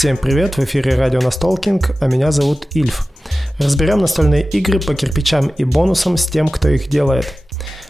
Всем привет, в эфире радио Настолкинг, а меня зовут Ильф. Разберем настольные игры по кирпичам и бонусам с тем, кто их делает.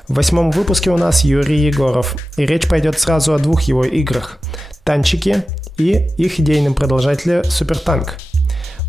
В восьмом выпуске у нас Юрий Егоров, и речь пойдет сразу о двух его играх – «Танчики» и их идейном продолжателе «Супертанк».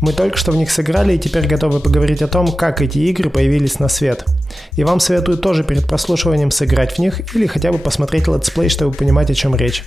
Мы только что в них сыграли и теперь готовы поговорить о том, как эти игры появились на свет. И вам советую тоже перед прослушиванием сыграть в них или хотя бы посмотреть let's play, чтобы понимать, о чем речь.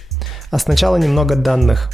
А сначала немного данных.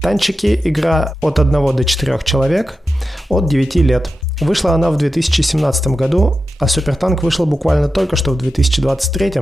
Танчики – игра от 1 до 4 человек от 9 лет. Вышла она в 2017 году, а Супертанк вышел буквально только что в 2023,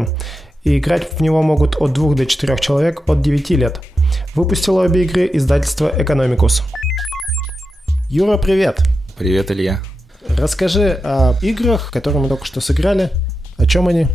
и играть в него могут от 2 до 4 человек от 9 лет. Выпустило обе игры издательство Economicus. Юра, привет! Привет, Илья. Расскажи о играх, которые мы только что сыграли. О чем они?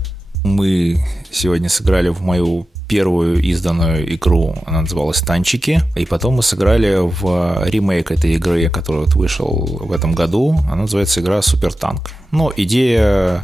Мы сегодня сыграли в мою первую изданную игру, она называлась «Танчики», и потом мы сыграли в ремейк этой игры, который вот вышел в этом году, она называется игра «Супертанк». Но идея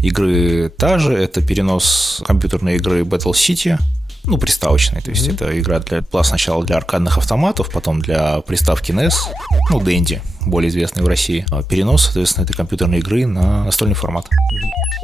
игры та же, это перенос компьютерной игры Battle City ну, приставочной. То есть mm-hmm. это игра для, была сначала для аркадных автоматов, потом для приставки NES, ну, Dendy, более известный в России. А перенос, соответственно, этой компьютерной игры на настольный формат.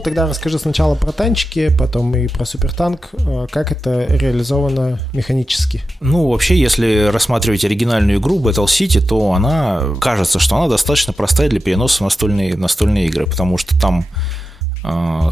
Тогда расскажи сначала про танчики, потом и про супертанк. А как это реализовано механически? Ну, вообще, если рассматривать оригинальную игру Battle City, то она кажется, что она достаточно простая для переноса в настольные, настольные игры, потому что там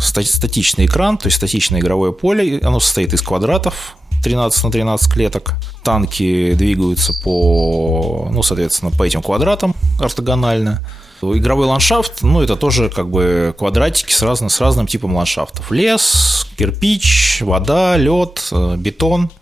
статичный экран, то есть статичное игровое поле, оно состоит из квадратов, 13 на 13 клеток. Танки двигаются по, ну, соответственно, по этим квадратам ортогонально. Игровой ландшафт, ну, это тоже как бы квадратики с, разным, с разным типом ландшафтов. Лес, кирпич, вода, лед, э, бетон –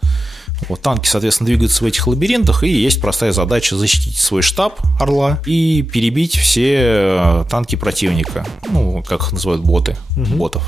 вот, танки, соответственно, двигаются в этих лабиринтах, и есть простая задача защитить свой штаб Орла и перебить все э, танки противника, ну, как их называют боты, угу. ботов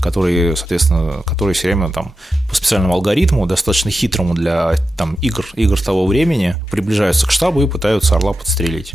которые, соответственно, которые все время там по специальному алгоритму, достаточно хитрому для там, игр, игр того времени, приближаются к штабу и пытаются орла подстрелить.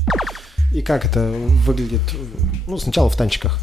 И как это выглядит? Ну, сначала в танчиках.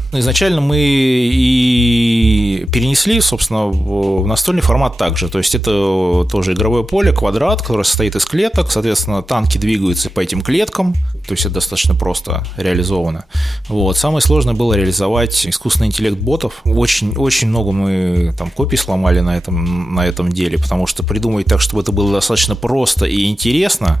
Ну, изначально мы и перенесли, собственно, в настольный формат также. То есть это тоже игровое поле, квадрат, который состоит из клеток. Соответственно, танки двигаются по этим клеткам. То есть это достаточно просто реализовано. Вот. Самое сложное было реализовать искусственный интеллект ботов. Очень, очень много мы там копий сломали на этом, на этом деле, потому что придумать так, чтобы это было достаточно просто и интересно,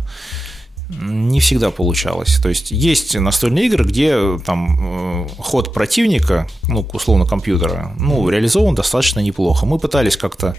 не всегда получалось. То есть есть настольные игры, где там э, ход противника, ну, условно, компьютера, ну, реализован достаточно неплохо. Мы пытались как-то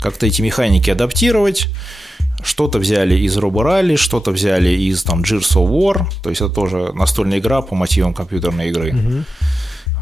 как эти механики адаптировать. Что-то взяли из Роборали, что-то взяли из там Gears of War, то есть это тоже настольная игра по мотивам компьютерной игры. Угу.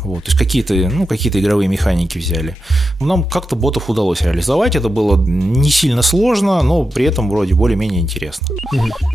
Вот, то есть какие-то, ну, какие-то игровые механики взяли. Нам как-то ботов удалось реализовать. Это было не сильно сложно, но при этом вроде более-менее интересно.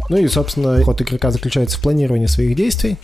Ну и, собственно, ход игрока заключается в планировании своих действий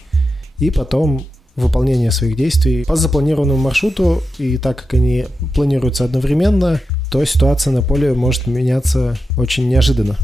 и потом выполнение своих действий по запланированному маршруту. И так как они планируются одновременно, то ситуация на поле может меняться очень неожиданно.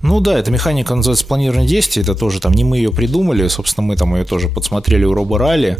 Ну да, эта механика называется планирование действий, это тоже там не мы ее придумали, собственно, мы там ее тоже подсмотрели у Роба Ралли,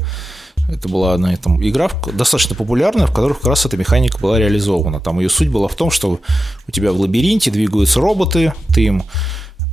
это была одна там, игра достаточно популярная, в которой как раз эта механика была реализована. Там ее суть была в том, что у тебя в лабиринте двигаются роботы, ты им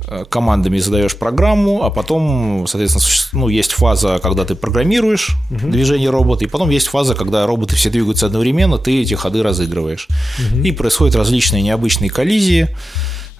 э, командами задаешь программу, а потом, соответственно, ну, есть фаза, когда ты программируешь угу. движение робота, и потом есть фаза, когда роботы все двигаются одновременно, ты эти ходы разыгрываешь. Угу. И происходят различные необычные коллизии.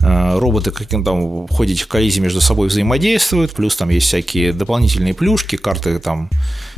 Э, роботы каким там в ходе этих коллизий между собой взаимодействуют, плюс там есть всякие дополнительные плюшки, карты там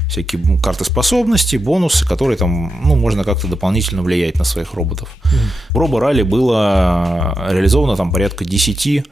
всякие карты способностей, бонусы, которые там, ну, можно как-то дополнительно влиять на своих роботов. Mm-hmm. В Робо-ралли было реализовано там порядка 10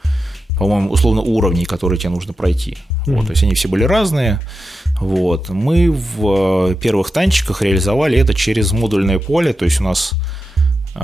по-моему, условно уровней, которые тебе нужно пройти. Mm-hmm. Вот, то есть они все были разные. Вот. Мы в первых танчиках реализовали это через модульное поле, то есть у нас э,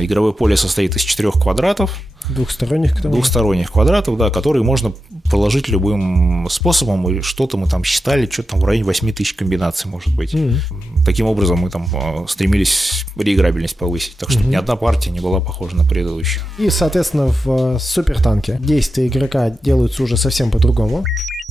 игровое поле состоит из четырех квадратов, Двухсторонних, к тому Двухсторонних квадратов, да, которые можно проложить любым способом. И что-то мы там считали, что-то там в районе 8 тысяч комбинаций может быть. Mm-hmm. Таким образом мы там а, стремились реиграбельность повысить. Так что mm-hmm. ни одна партия не была похожа на предыдущую. И, соответственно, в а, супертанке действия игрока делаются уже совсем по-другому.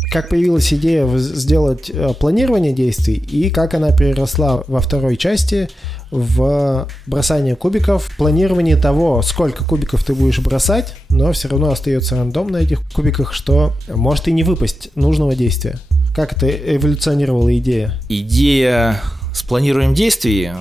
Как появилась идея сделать э, планирование действий и как она переросла во второй части в бросание кубиков, планирование того, сколько кубиков ты будешь бросать, но все равно остается рандом на этих кубиках, что может и не выпасть нужного действия. Как это эволюционировала идея? Идея с планированием действий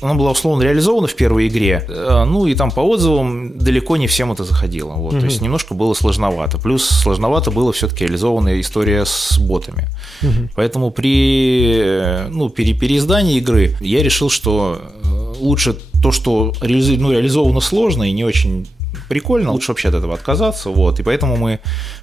она была условно реализована в первой игре, э, ну и там по отзывам далеко не всем это заходило, вот, угу. то есть немножко было сложновато, плюс сложновато было все-таки реализованная история с ботами, угу. поэтому при э, ну, пере переиздании игры я решил, что э, лучше то, что ну, реализовано сложно и не очень прикольно, лучше вообще от этого отказаться, вот, и поэтому мы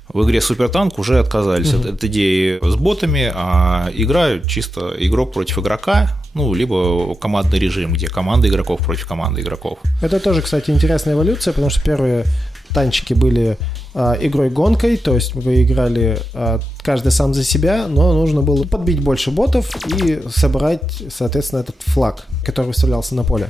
в игре Супер Танк уже отказались угу. от, от идеи с ботами, а игра чисто игрок против игрока, ну, либо командный режим, где команда игроков против команды игроков. Это тоже, кстати, интересная эволюция, потому что первые танчики были а, игрой-гонкой, то есть вы играли а, каждый сам за себя, но нужно было подбить больше ботов и собрать, соответственно, этот флаг, который выставлялся на поле.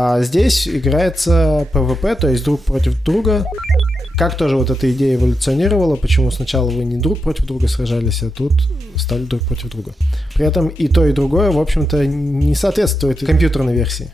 А здесь играется PvP, то есть друг против друга. Как тоже вот эта идея эволюционировала, почему сначала вы не друг против друга сражались, а тут стали друг против друга. При этом и то, и другое, в общем-то, не соответствует компьютерной версии.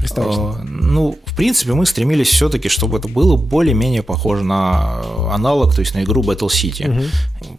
Uh, ну, в принципе, мы стремились все-таки, чтобы это было более-менее похоже на аналог, то есть на игру Battle City. Угу.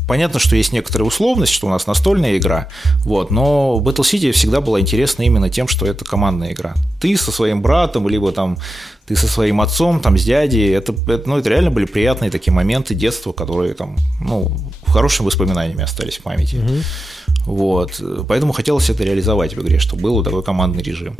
Понятно, что есть некоторая условность, что у нас настольная игра, вот, но Battle City всегда была интересна именно тем, что это командная игра. Ты со своим братом, либо там ты со своим отцом, там, с дядей, это, это, ну, это реально были приятные такие моменты детства, которые там, ну, хорошими воспоминаниями остались в памяти. Угу. Вот, поэтому хотелось это реализовать в игре, чтобы был такой командный режим.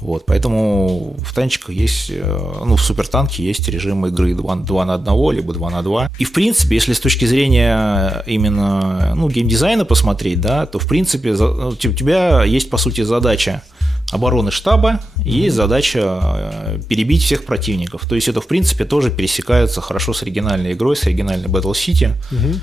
Вот, поэтому в танчиках есть, э, ну, в супертанке есть режим игры 2, 2 на 1, либо 2 на 2. И, в принципе, если с точки зрения именно, ну, геймдизайна посмотреть, да, то, в принципе, ну, у тебя есть, по сути, задача обороны штаба и есть задача э, перебить всех противников. То есть это, в принципе, тоже пересекается хорошо с оригинальной игрой, с оригинальной Battle City. Угу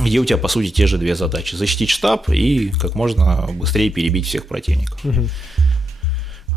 где у тебя, по сути, те же две задачи. Защитить штаб и как можно быстрее перебить всех противников. Угу.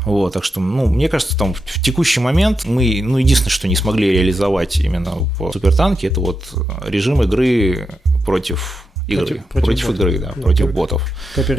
Вот, так что, ну, мне кажется, там в текущий момент мы, ну, единственное, что не смогли реализовать именно в Супертанке, это вот режим игры против игры, против, против, против игры, да, ну, против ботов.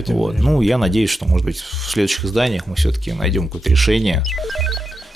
Вот. Ну, я надеюсь, что, может быть, в следующих изданиях мы все-таки найдем какое-то решение.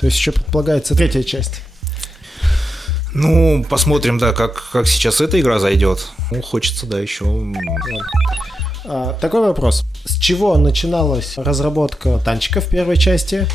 То есть еще предполагается третья часть. Ну, посмотрим, да, как, как сейчас эта игра зайдет. Ну, хочется, да, еще. А, такой вопрос. С чего начиналась разработка танчика в первой части?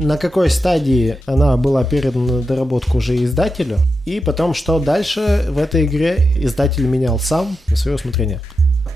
На какой стадии она была передана на доработку уже издателю? И потом, что дальше в этой игре издатель менял сам на свое усмотрение?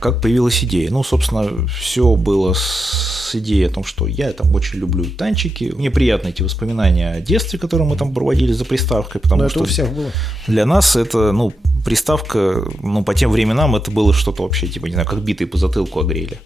Как появилась идея? Ну, собственно, все было с идеей о том, что я там очень люблю танчики. Мне приятны эти воспоминания о детстве, которые мы там проводили за приставкой, потому Но что это у всех было. для нас это, ну, приставка, ну, по тем временам это было что-то вообще, типа, не знаю, как битые по затылку огрели.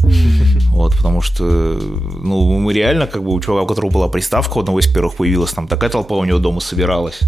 Вот, потому что, ну, мы реально, как бы, у чувака, у которого была приставка, у одного из первых появилась, там такая толпа у него дома собиралась.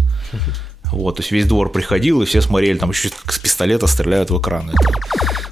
Вот, то есть весь двор приходил, и все смотрели, там еще как с пистолета стреляют в экран. Это,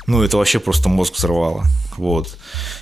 ну, это вообще просто мозг взорвало. Вот.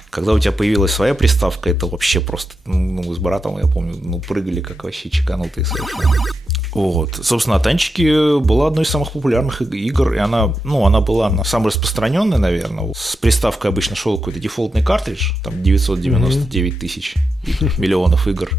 Когда у тебя появилась своя приставка, это вообще просто, ну, мы с братом, я помню, ну, прыгали как вообще чеканутые совершенно. Вот. Собственно, о танчике была одной из самых популярных игр, и она, ну, она была она самая распространенная, наверное. С приставкой обычно шел какой-то дефолтный картридж, там 999 тысяч миллионов игр.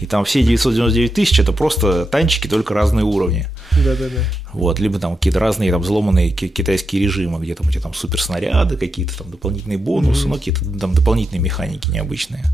И там все 999 тысяч это просто танчики, только разные уровни. Да-да-да. Вот, либо там какие-то разные там взломанные китайские режимы, где там у тебя там суперснаряды, какие-то там дополнительные бонусы, mm-hmm. ну, какие-то там дополнительные механики необычные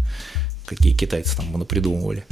какие китайцы там придумывали.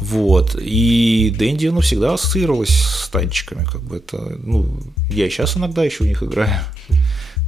Вот. И Дэнди, ну, всегда ассоциировалась с танчиками, как бы это, ну, я сейчас иногда еще у них играю.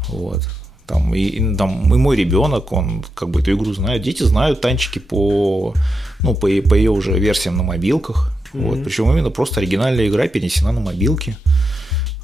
Вот. Там, и, и, там, и мой ребенок, он как бы эту игру знает. Дети знают танчики по, ну, по, по ее уже версиям на мобилках. Mm-hmm. Вот. Причем именно просто оригинальная игра перенесена на мобилки.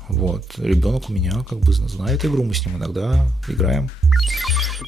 Вот. Ребенок у меня как бы знает игру, мы с ним иногда играем.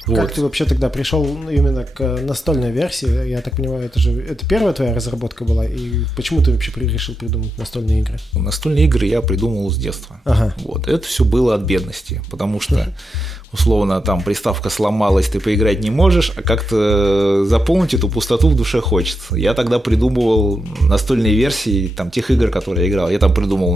Вот. Как ты вообще тогда пришел именно к настольной версии? Я так понимаю, это же это первая твоя разработка была, и почему ты вообще решил придумать настольные игры? Настольные игры я придумал с детства. Ага. Вот. Это все было от бедности, потому что условно там приставка сломалась, ты поиграть не можешь, а как-то заполнить эту пустоту в душе хочется. Я тогда придумывал настольные версии там тех игр, которые я играл. Я там придумал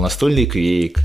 настольный квейк,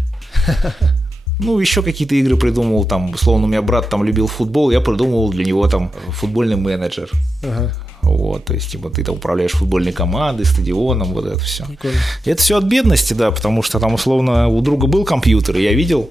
Ну, еще какие-то игры придумывал, там, условно, у меня брат там любил футбол, я придумывал для него там футбольный менеджер. Ага. Вот, то есть, типа, ты там управляешь футбольной командой, стадионом, вот это все. Прикольно. Это все от бедности, да, потому что там, условно, у друга был компьютер, и я видел,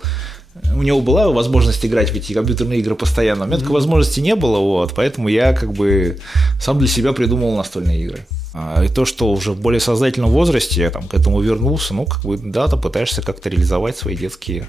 у него была возможность играть в эти компьютерные игры постоянно, у меня такой возможности не было, вот, поэтому я как бы сам для себя придумал настольные игры. А, И то, что уже в более сознательном возрасте я там к этому вернулся, ну, как бы, да, ты пытаешься как-то реализовать свои детские,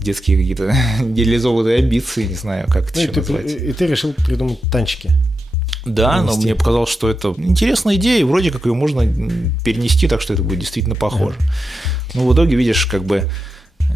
детские какие-то нереализованные амбиции, не знаю, как это Ну, и, еще ты, назвать. и ты решил придумать танчики. Да, но перенести. мне показалось, что это интересная идея, и вроде как ее можно перенести так, что это будет действительно похоже. Ну, в итоге, видишь, как бы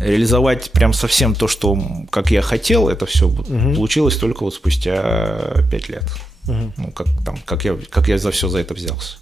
реализовать прям совсем то, что как я хотел, это все получилось только вот спустя пять лет. Ну, как, там, как, я, как я за все за это взялся.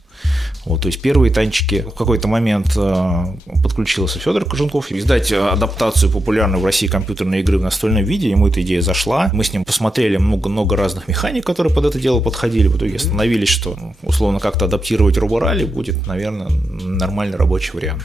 Вот, то есть первые танчики в какой-то момент э, подключился Федор Кожунков издать адаптацию популярной в России компьютерной игры в настольном виде. Ему эта идея зашла. Мы с ним посмотрели много-много разных механик, которые под это дело подходили. В итоге остановились, что ну, условно как-то адаптировать роборали будет, наверное, нормальный рабочий вариант.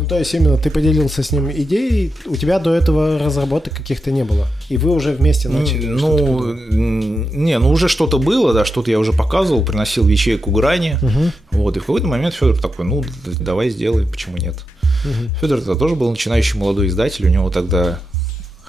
Ну, то есть именно ты поделился с ним идеей, у тебя до этого разработок каких-то не было. И вы уже вместе начали. Ну, не, ну уже что-то было, да, что-то я уже показывал, приносил ячейку грани. Вот, и в какой-то момент Федор такой, ну, давай сделай, почему нет. Федор это тоже был начинающий молодой издатель, у него тогда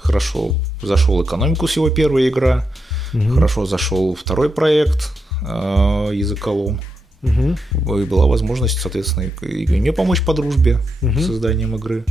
хорошо зашел экономику с его первая игра, хорошо зашел второй проект э, языколом. Мгм. И была возможность, соответственно, и и мне помочь по дружбе с созданием игры.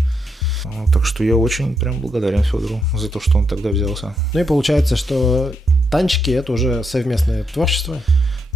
А, Так что я очень прям благодарен Федору за то, что он тогда взялся. Ну и получается, что танчики это уже совместное творчество.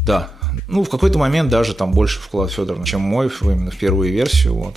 Да. Ну, в какой-то момент даже там больше вклад Федора, чем мой, именно в первую версию. Вот.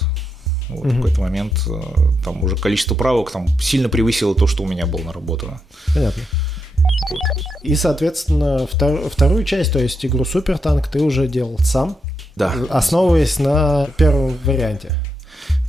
Вот В какой-то момент э, там уже количество правок там сильно превысило то, что у меня было наработано. Понятно. И, соответственно, втор- вторую часть, то есть игру Супер Танк, ты уже делал сам, Да. основываясь на первом варианте.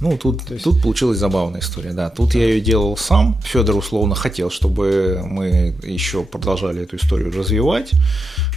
Ну, тут, есть- тут получилась забавная история, да. Тут я ее делал сам. Федор условно хотел, чтобы мы еще продолжали эту историю развивать.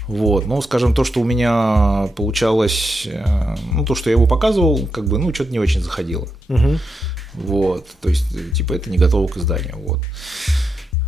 Вот. Но, скажем, то, что у меня получалось, э, ну, то, что я его показывал, как бы, ну, что-то не очень заходило. Мгм. Вот, то есть, э, типа, это не готово к изданию, вот.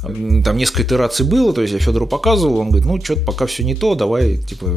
Там несколько итераций было, то есть я Федору показывал, он говорит, ну, что-то пока все не то, давай, типа,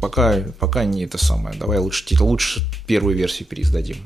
пока, пока не это самое, давай лучше, типа, лучше первую версию переиздадим.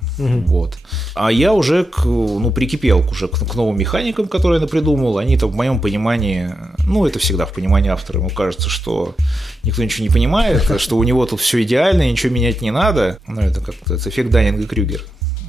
Вот. А я уже, к, ну, прикипел уже к, к новым механикам, которые я придумал, они-то в моем понимании, ну, это всегда в понимании автора, ему кажется, что никто ничего не понимает, что у него тут все идеально, ничего менять не надо, ну, это как-то эффект Даннинга Крюгер.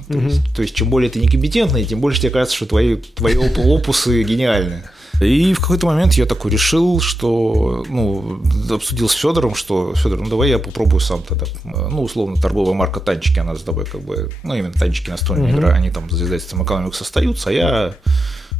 То, есть, то есть, чем более ты некомпетентный, тем больше тебе кажется, что твои, твои оп- опусы гениальны. И в какой-то момент я такой решил, что, ну, обсудил с Федором, что, Федор, ну давай я попробую сам тогда. Ну, условно, торговая марка танчики, она с тобой как бы, ну, именно танчики настольная игра, они там за издательством экономик остаются, а я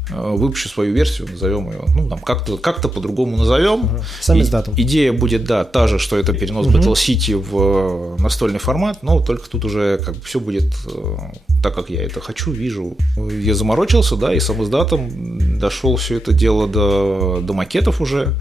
выпущу свою версию, назовем ее, ну, там, как-то как по-другому назовем. Сам И- издатом. Идея будет, да, та же, что это перенос Battle City в э, настольный формат, но только тут уже как бы все будет э, так, как я это хочу, вижу. Я заморочился, да, и сам издатом дошел все это дело до, до макетов уже.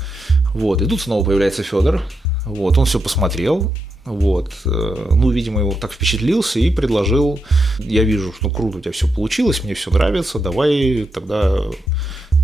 Вот, и тут снова появляется Федор. Вот, он все посмотрел, вот, э, ну, видимо, его так впечатлился и предложил, я вижу, что круто у тебя все получилось, мне все нравится, давай тогда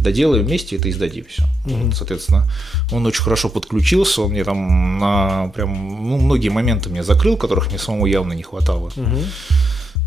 доделаем вместе это издадим все. Вот, соответственно, он очень хорошо подключился, он мне там на прям ну, многие моменты мне закрыл, которых мне самому явно не хватало.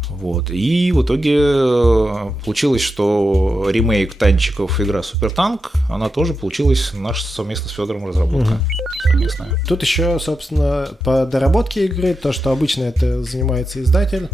Вот. И в итоге э, получилось, что ремейк танчиков игра Супер Танк, она тоже получилась наша совместно с Федором разработка. Совместная. Тут еще, собственно, по доработке игры, то, что обычно это занимается издатель,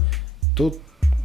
тут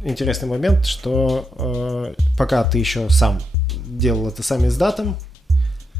интересный момент, что э, пока ты еще сам делал это сам издатом,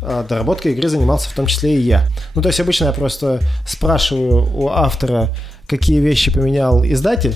а доработкой игры занимался в том числе и я. Ну, то есть обычно я просто спрашиваю у автора, какие вещи поменял издатель,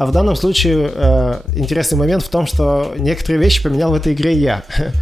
а в данном случае э, интересный момент в том, что некоторые вещи поменял в этой игре я.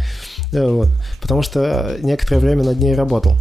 Вот. Потому что некоторое время над ней работал.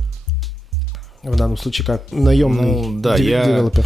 В данном случае как наемный Ну, да, дев- я- девелопер.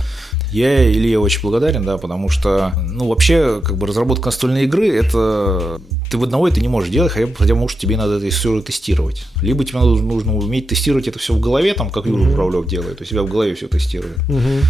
Я Илье очень благодарен, да, потому что, ну, вообще, как бы разработка настольной игры, это ты в одного это не можешь делать, хотя, хотя может, тебе надо это все тестировать. Либо тебе нужно, нужно уметь тестировать это все в голове, там, как Юра Журавлев делает, у себя в голове все тестирует. Мгм.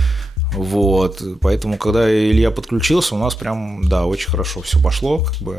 Вот, поэтому, когда Илья подключился, у нас прям, да, очень хорошо все пошло, как бы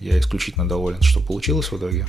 я исключительно доволен, что получилось в итоге.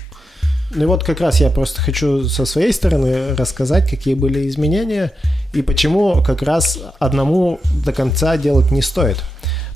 Ну и вот как раз я просто хочу со своей стороны рассказать, какие были изменения и почему как раз одному до конца делать не стоит.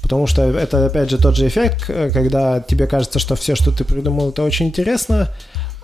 Потому что это, опять же, тот же эффект, когда тебе кажется, что все, что ты придумал, это очень интересно,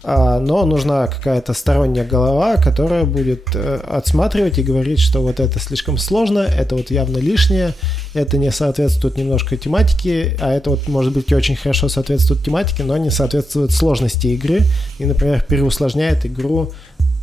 но нужна какая-то сторонняя голова, которая будет э, отсматривать и говорить, что вот это слишком сложно, это вот явно лишнее, это не соответствует немножко тематике, а это вот может быть очень хорошо соответствует тематике, но не соответствует сложности игры и, например, переусложняет игру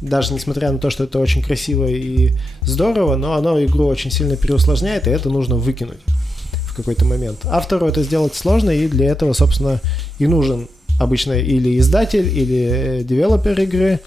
даже несмотря на то, что это очень красиво и здорово, но оно игру очень сильно переусложняет, и это нужно выкинуть в какой-то момент. Автору это сделать сложно, и для этого, собственно, и нужен обычно или издатель, или э, девелопер игры,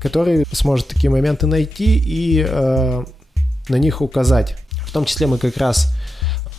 который сможет такие моменты найти и э, на них указать. В том числе мы как раз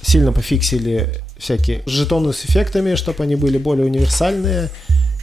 сильно пофиксили всякие жетоны с эффектами, чтобы они были более универсальные,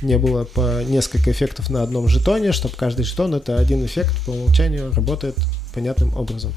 не было по несколько эффектов на одном жетоне, чтобы каждый жетон это один эффект по умолчанию работает понятным образом.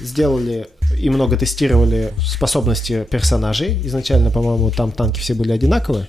Сделали и много тестировали способности персонажей. Изначально, по-моему, там танки все были одинаковые.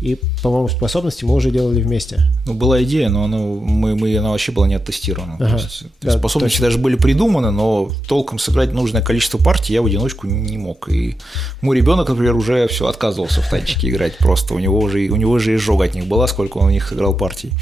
И, по-моему, способности мы уже делали вместе. Ну, была идея, но она, мы, мы, она вообще была не оттестирована. Ага. То есть, да, способности точно. даже были придуманы, но толком сыграть нужное количество партий я в одиночку не мог. И мой ребенок, например, уже все отказывался в танчики играть просто. У него уже, у него же изжога от них была, сколько он в них играл партий.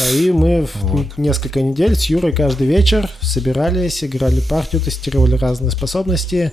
А и мы вот. несколько недель с Юрой каждый вечер собирались, играли партию, тестировали разные способности.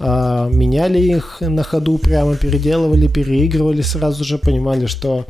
А, меняли их на ходу, прямо переделывали, переигрывали, сразу же понимали, что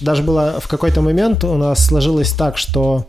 даже было в какой-то момент у нас сложилось так, что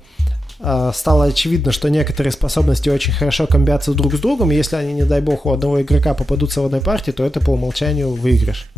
а, стало очевидно, что некоторые способности очень хорошо комбятся друг с другом, и если они, не дай бог, у одного игрока попадутся в одной партии, то это по умолчанию выигрыш.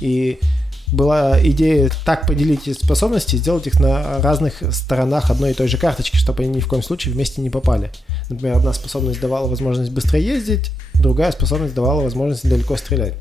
И была идея так поделить эти способности, сделать их на разных сторонах одной и той же карточки, чтобы они ни в коем случае вместе не попали. Например, одна способность давала возможность быстро ездить, другая способность давала возможность далеко стрелять.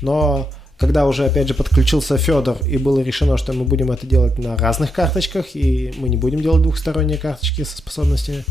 Но когда уже, опять же, подключился Федор, и было решено, что мы будем это делать на разных карточках, и мы не будем делать двухсторонние карточки со способностями,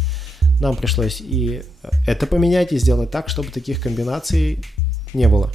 нам пришлось и это поменять, и сделать так, чтобы таких комбинаций не было.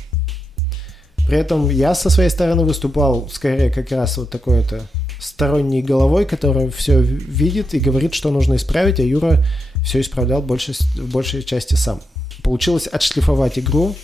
При этом я со своей стороны выступал скорее как раз вот такой-то сторонней головой, которая все видит и говорит, что нужно исправить, а Юра все исправлял больше, в большей части сам. Получилось отшлифовать игру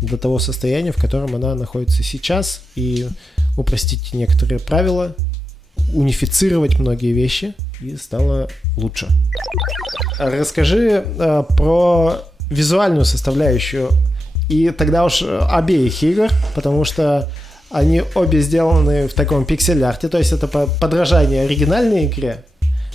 до того состояния, в котором она находится сейчас, и упростить некоторые правила, унифицировать многие вещи, и стало лучше. Расскажи э, про визуальную составляющую. И тогда уж обеих игр, потому что они обе сделаны в таком пиксель-арте, то есть это подражание оригинальной игре,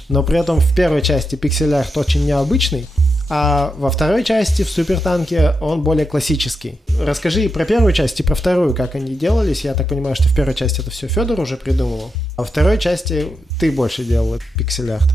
но при этом в первой части пиксель-арт очень необычный, а во второй части в Супертанке он более классический. Расскажи про первую часть и про вторую, как они делались. Я так понимаю, что в первой части это все Федор уже придумывал, а во второй части ты больше делал пиксель-арт.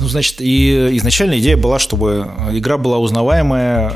Ну, значит, и изначально идея была, чтобы игра была узнаваемая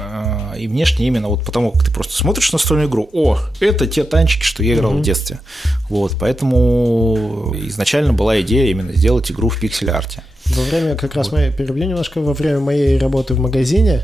э, и внешне именно вот потому, как ты просто смотришь на настольную игру, о, это те танчики, что я играл mm-hmm. в детстве. Вот, поэтому изначально была идея именно сделать игру в пиксель-арте. Во время, как раз вот. моей, перебью немножко, во время моей работы в магазине,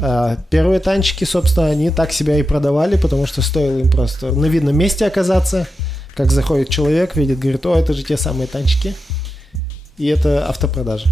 э, первые танчики, собственно, они так себя и продавали, потому что стоило им просто на видном месте оказаться, как заходит человек, видит, говорит, о, это же те самые танчики и это автопродажа.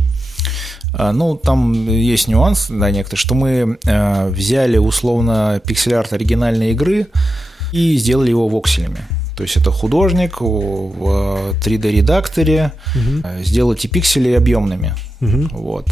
А, ну, там есть нюанс, да, некоторые, что мы э, взяли условно пиксель-арт оригинальной игры и сделали его вокселями. То есть это художник в 3D-редакторе угу. сделал эти пиксели объемными. Угу. Вот.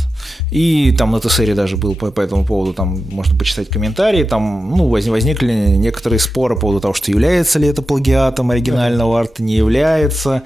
И там на ТСРе даже был по, по этому поводу, там можно почитать комментарии, там ну, возникли некоторые споры по поводу того, что является ли это плагиатом оригинального арта, не является,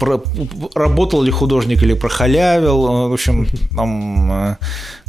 про, работал ли художник или прохалявил, в общем, там э,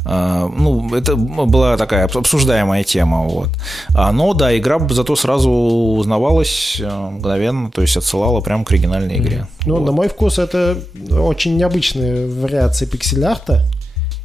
а, ну, это была такая обсуждаемая тема. Вот. А, но да, игра зато сразу узнавалась э, мгновенно, то есть отсылала прямо к оригинальной игре. Ну, вот. на мой вкус, это очень необычная вариация пиксель-арта,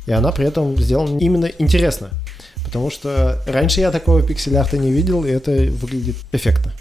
и она при этом сделана именно интересно. Потому что раньше я такого пиксель-арта не видел, и это выглядит эффектно.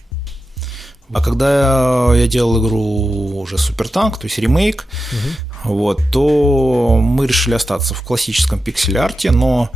А когда я делал игру уже Супер Танк, то есть ремейк, угу. вот, то мы решили остаться в классическом пиксель-арте, но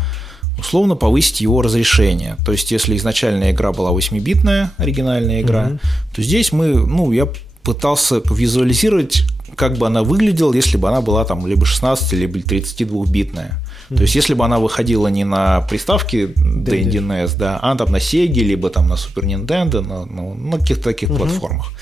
условно повысить его разрешение. То есть, если изначальная игра была 8-битная, оригинальная игра, mm-hmm. то здесь мы, ну, я пытался визуализировать, как бы она выглядела, если бы она была там либо 16, либо 32-битная. То есть, если бы она выходила не на приставке Dendy NES, да, а там на Sega, либо там на Super Nintendo, на, на, на каких-то таких угу. платформах.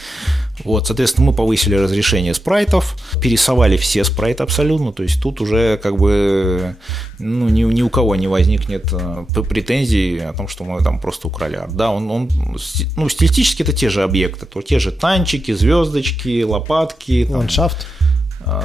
Вот, соответственно, мы повысили разрешение спрайтов, пересовали все спрайты абсолютно, то есть тут уже как бы ну, ни, ни у кого не возникнет э, претензий о том, что мы там просто украли арт. Да, он, он ну, стилистически это те же объекты, то те же танчики, звездочки, лопатки. Там, Ландшафт. А,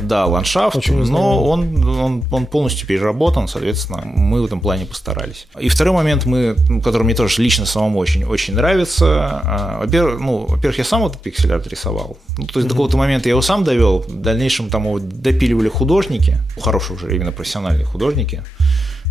да, ландшафт, Очень но он, он, он полностью переработан, соответственно, мы в этом плане постарались. И второй момент, мы, который мне тоже лично самому очень, очень нравится. А, во-первых, ну, во-первых, я сам этот пиксель-арт рисовал. Ну, то есть mm-hmm. до какого-то момента я его сам довел, в дальнейшем там его допиливали художники, хорошие уже именно профессиональные художники.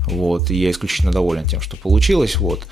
Вот, и я исключительно доволен тем, что получилось. Вот.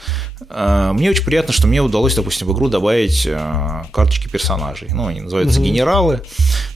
А, мне очень приятно, что мне удалось, допустим, в игру добавить а, карточки персонажей. Ну, они называются угу. генералы.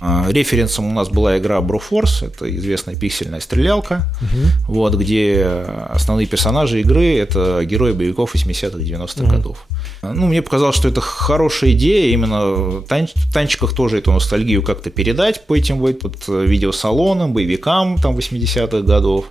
А, референсом у нас была игра Broforce, это известная пиксельная стрелялка, угу. вот, где основные персонажи игры – это герои боевиков 80-х, 90-х угу. годов. Ну, мне показалось, что это хорошая идея, именно в танчиках тоже эту ностальгию как-то передать по этим вот, видеосалонам, боевикам там 80-х годов.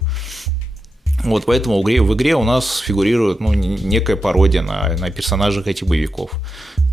Вот поэтому в игре, в игре у нас фигурирует ну, некая пародия на, на персонажей этих боевиков.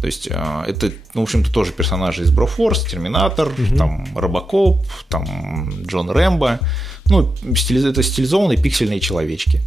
То есть э, это, ну, в общем-то, тоже персонажи из Брофорс, Терминатор, угу. там Робокоп, там Джон Рэмбо. Ну, это стилизованные пиксельные человечки.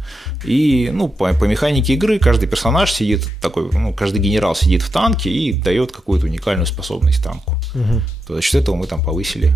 И, ну, по, по механике игры каждый персонаж сидит такой, ну, каждый генерал сидит в танке и дает какую-то уникальную способность танку. Угу. То за счет этого мы там повысили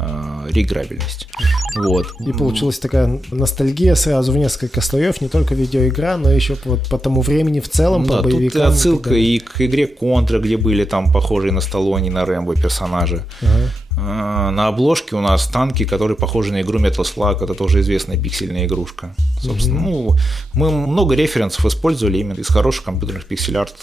э, реиграбельность. Вот. И получилась такая ностальгия сразу в несколько слоев, не только видеоигра, но еще вот по тому времени в целом, да, по боевикам. Тут отсылка и, и к игре Контра, где были там похожие на Сталлоне, на Рэмбо персонажи. Ага. А, на обложке у нас танки, которые похожи на игру Metal Slug, это тоже известная пиксельная игрушка. Собственно, mm-hmm. ну, мы много референсов использовали именно из хороших компьютерных пиксель-арт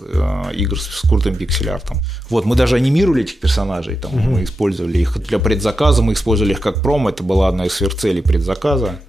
э, игр с крутым пиксель-артом. Вот, мы даже анимировали этих персонажей, там, mm-hmm. мы использовали их для предзаказа, мы использовали их как промо, это была одна из сверхцелей предзаказа.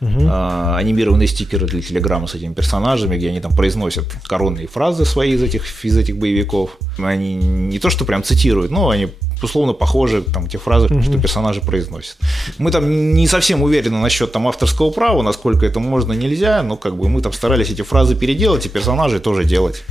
Угу. А, анимированные стикеры для Телеграма с этими персонажами, где они там произносят коронные фразы свои из этих, из этих боевиков. Они не то, что прям цитируют, но они условно похожи, там, те фразы, угу. что персонажи произносят. Мы там не совсем уверены насчет там авторского права, насколько это можно, нельзя, но как бы мы там старались эти фразы переделать и персонажей тоже делать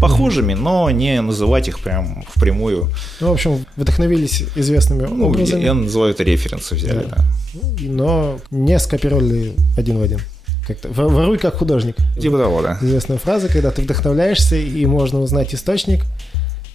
похожими, но не называть их прям впрямую. Ну, в общем, вдохновились известными ну, образами. Я называю это референсы взяли, да. да. Но не скопировали один в один. Как-то воруй как художник. Типа того, да. Известная фраза, когда ты вдохновляешься и можно узнать источник,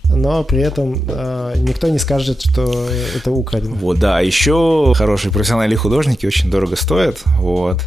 но при этом э, никто не скажет, что это украдено. Вот, да. Еще хорошие профессиональные художники очень дорого стоят. Вот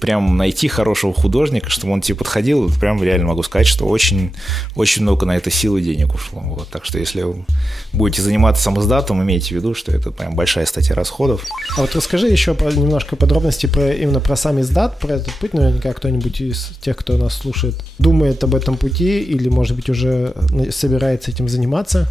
прям найти хорошего художника, чтобы он тебе подходил, прям реально могу сказать, что очень, очень много на это сил и денег ушло. Вот. Так что если вы будете заниматься самоздатом, имейте в виду, что это прям большая статья расходов. А вот расскажи еще про, немножко подробностей про, именно про сам издат, про этот путь. Наверняка кто-нибудь из тех, кто нас слушает, думает об этом пути или, может быть, уже собирается этим заниматься.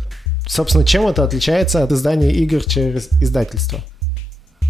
Собственно, чем это отличается от издания игр через издательство?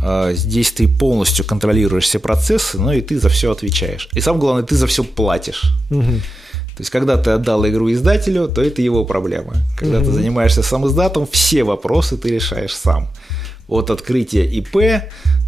А, здесь ты полностью контролируешь все процессы, но и ты за все отвечаешь. И самое главное, ты за все платишь. Угу. То есть, когда ты отдал игру издателю, то это его проблема. Когда угу. ты занимаешься сам издатом, все вопросы ты решаешь сам. От открытия ИП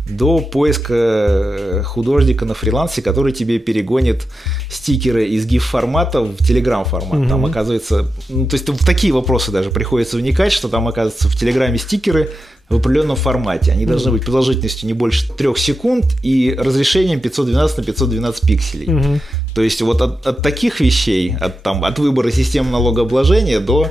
до поиска э, художника на фрилансе, который тебе перегонит стикеры из GIF формата в Telegram формат. Угу. Там оказывается, ну, то есть в такие вопросы даже приходится вникать, что там оказывается в Телеграме стикеры в определенном формате. Они должны быть продолжительностью не больше 3 секунд и разрешением 512 на 512 пикселей. То есть вот от, от таких вещей, от, там, от выбора системы налогообложения до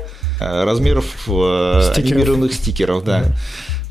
э, размеров э, стикеров. анимированных стикеров, да.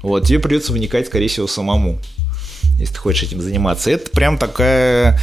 Вот, тебе придется вникать, скорее всего, самому если ты хочешь этим заниматься. Это прям такая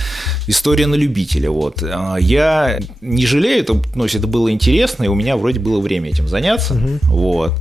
история на любителя. Вот. А, я не жалею, это, ну, это было интересно, и у меня вроде было время этим заняться. Угу. Вот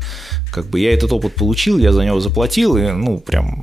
как бы я этот опыт получил, я за него заплатил, и, ну, прям,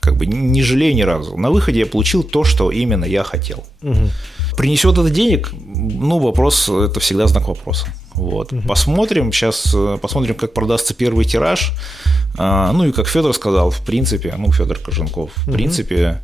как бы не жалею ни разу. На выходе я получил то, что именно я хотел. Угу. Принесет это денег? Ну, вопрос, это всегда знак вопроса. Вот. Угу. Посмотрим, сейчас э, посмотрим, как продастся первый тираж. А, ну и как Федор сказал, в принципе, ну, Федор Коженков, в угу. принципе,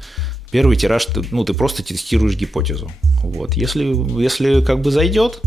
Первый тираж, ну, ты просто тестируешь гипотезу. Вот. Если, если как бы зайдет,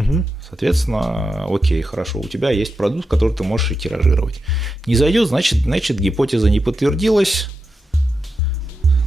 угу. соответственно, окей, хорошо, у тебя есть продукт, который ты можешь и тиражировать. Не зайдет, значит, значит гипотеза не подтвердилась,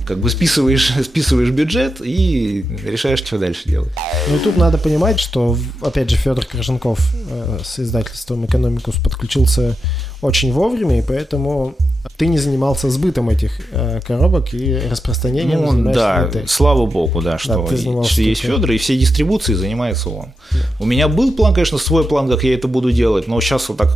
как бы списываешь, списываешь бюджет и решаешь, что дальше делать. Ну и тут надо понимать, что, опять же, Федор Крыженков э, с издательством «Экономикус» подключился очень вовремя, и поэтому ты не занимался сбытом этих э, коробок и распространением. Ну, да, ты. слава богу, да, что, да, занимался, что есть Федор, и все дистрибуции занимается он. Да. У меня был план, конечно, свой план, как я это буду делать, но сейчас вот так,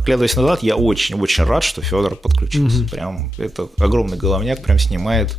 оглядываясь назад, я очень-очень рад, что Федор подключился. Угу. Прям это огромный головняк, прям снимает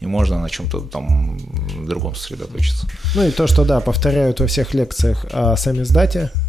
и можно на чем-то там другом сосредоточиться. Ну и то, что, да, повторяют во всех лекциях о сами издате, э,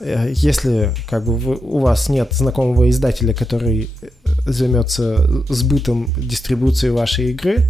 если как бы вы, у вас нет знакомого издателя, который э, займется сбытом дистрибуции вашей игры,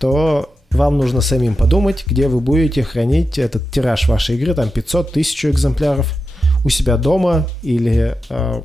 то вам нужно самим подумать, где вы будете хранить этот тираж вашей игры, там 500 тысяч экземпляров у себя дома или э,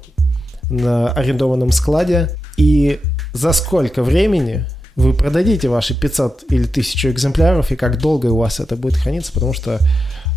на арендованном складе, и за сколько времени вы продадите ваши 500 или 1000 экземпляров, и как долго у вас это будет храниться, потому что,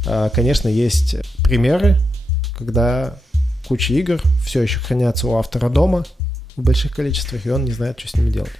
а, конечно, есть примеры, когда куча игр все еще хранятся у автора дома в больших количествах, и он не знает, что с ними делать.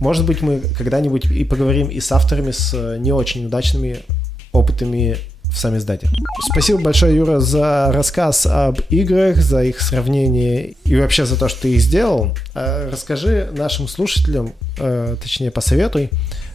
Может быть, мы когда-нибудь и поговорим и с авторами с э, не очень удачными опытами в сами издате. Спасибо большое, Юра, за рассказ об играх, за их сравнение и вообще за то, что ты их сделал. А расскажи нашим слушателям, э, точнее, посоветуй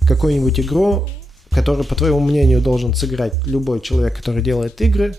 какую-нибудь игру, которую, по твоему мнению, должен сыграть любой человек, который делает игры,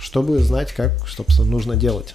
чтобы знать, как, собственно, нужно делать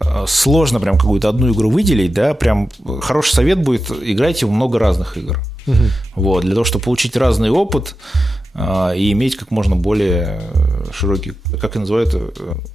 э, сложно прям какую-то одну игру выделить, да, прям хороший совет будет, играйте в много разных игр. Угу. Вот, для того, чтобы получить разный опыт, а, и иметь как можно более широкий, как и называют, э,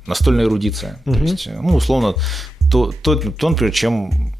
настольная эрудиция. Угу. То есть, ну, условно, то, то, то, например, чем,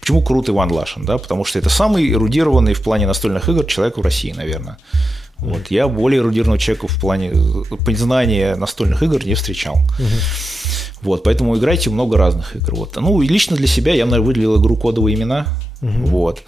почему крут Иван Лашин, да, потому что это самый эрудированный в плане настольных игр человек в России, наверное. Вот. Я более эрудированного человека в плане познания настольных игр не встречал. Угу. Вот, поэтому играйте много разных игр. Вот. Ну, и лично для себя я, наверное, выделил игру «Кодовые имена». Угу. Вот.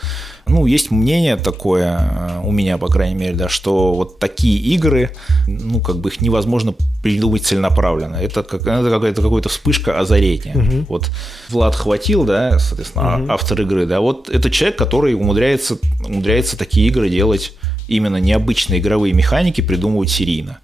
Ну, есть мнение такое, э, у меня, по крайней мере, да, что вот такие игры, ну, как бы их невозможно придумать целенаправленно. Это, как, это какая-то, какая-то вспышка озарения. Угу. Вот Влад хватил, да, соответственно, угу. автор игры, да, вот это человек, который умудряется, умудряется такие игры делать именно необычные игровые механики, придумывать серийно.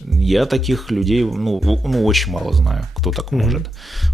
Я таких людей, ну, ну очень мало знаю, кто так mm-hmm. может.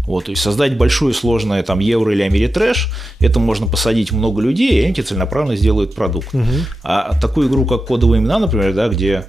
Вот, есть создать большое сложное там евро или америтрэш, это можно посадить много людей, и они целенаправленно сделают продукт. Mm-hmm. А такую игру, как кодовые имена, например, да, где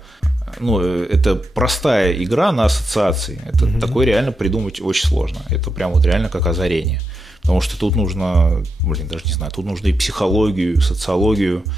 ну, это простая игра на ассоциации. Это mm-hmm. такое реально придумать очень сложно. Это прям вот реально как озарение. Потому что тут нужно, блин, даже не знаю, тут нужно и психологию, и социологию, Э,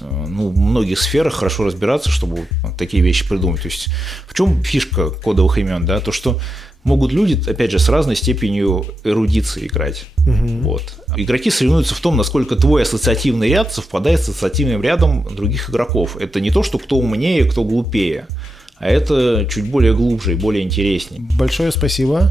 ну, в многих сферах хорошо разбираться, чтобы такие вещи придумать. То есть в чем фишка кодовых имен, да, то что могут люди, опять же, с разной степенью эрудиции играть. Угу. Вот. Игроки соревнуются в том, насколько твой ассоциативный ряд совпадает с ассоциативным рядом других игроков. Это не то, что кто умнее, кто глупее, а это чуть более глубже и более интереснее. Большое спасибо.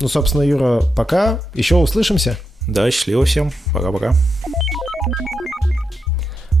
Ну, собственно, Юра, пока. Еще услышимся. Да, счастливо всем. Пока-пока.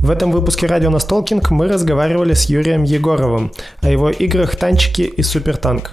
В этом выпуске радио Настолкинг мы разговаривали с Юрием Егоровым о его играх «Танчики» и «Супертанк».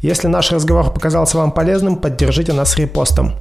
Если наш разговор показался вам полезным, поддержите нас репостом.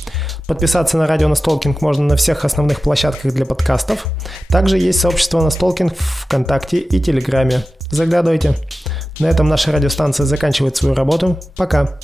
Подписаться на радио Настолкинг можно на всех основных площадках для подкастов. Также есть сообщество Настолкинг в ВКонтакте и Телеграме. Заглядывайте. На этом наша радиостанция заканчивает свою работу. Пока.